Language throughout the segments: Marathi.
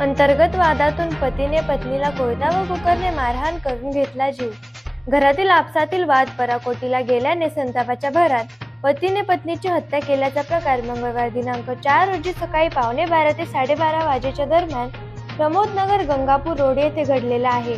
अंतर्गत वादातून पतीने पत्नीला कोयता व कुकरने मारहाण करून घेतला जीव. घरातील आपसातील वाद पराकोटीला गेल्याने संतापाच्या भरात पतीने पत्नीची हत्या केल्याचा प्रकार मंगळवार दिनांक चार रोजी सकाळी पावणे बारा ते साडेबारा वाजेच्या दरम्यान प्रमोदनगर गंगापूर रोड येथे घडलेला आहे.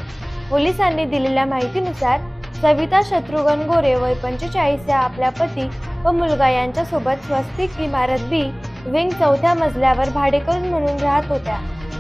पोलिसांनी दिलेल्या माहितीनुसार सविता शत्रुघ्न गोरे वय पंचेचाळीस या आपल्या पती व मुलगा यांच्यासोबत स्वस्तिक इमारत बी विंग चौथ्या मजल्यावर भाडेकरून म्हणून राहत होत्या.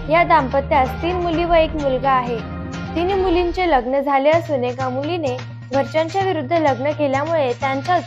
या दाम्पत्यास तीन मुली व एक मुलगा आहे. तिन्ही मुलींचे लग्न झाले असून एका मुलीने घरच्यांच्या विरुद्ध लग्न केल्यामुळे त्यांच्यात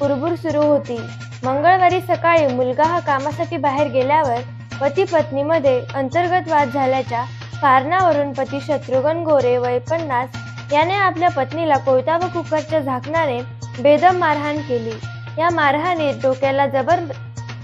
कुरबुर सुरू होती. मंगळवारी सकाळी मुलगा हा कामासाठी बाहेर गेल्यावर पती पत्नीमध्ये अंतर्गत वाद झाल्याच्या कारणावरून पती शत्रुघ्न गोरे वय पन्नास याने आपल्या पत्नीला कोयता व कुकरच्या झाकणाने बेदम मारहाण केली. या मारहाणीत डोक्याला जबर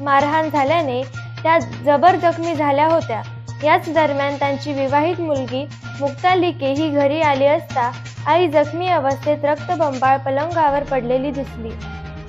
मारहाण झाल्याने त्या जबर जखमी झाल्या होत्या. याच दरम्यान त्यांची विवाहित मुलगी मुक्ता लिके ही घरी आली असता आई जखमी अवस्थेत रक्तबंबाळ पलंगावर पडलेली दिसली.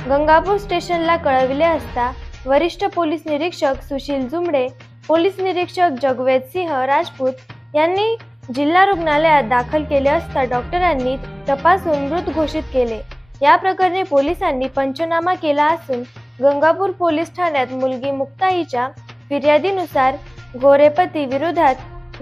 गंगापूर स्टेशनला कळविले असता वरिष्ठ पोलीस निरीक्षक सुशील जुमडे पोलीस निरीक्षक जगवेद सिंह राजपूत यांनी जिल्हा रुग्णालयात दाखल केले असता डॉक्टरांनी तपासून मृत घोषित केले. या प्रकरणी पोलिसांनी पंचनामा केला असून गंगापूर पोलीस ठाण्यात मुलगी मुक्ताईच्या फिर्यादीनुसार गोरेपती विरोधात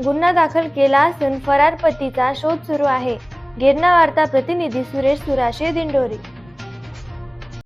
गुन्हा दाखल केला असून फरार पतीचा शोध सुरू आहे. गिरणा वार्ता प्रतिनिधी सुरेश सुराशे दिंडोरी.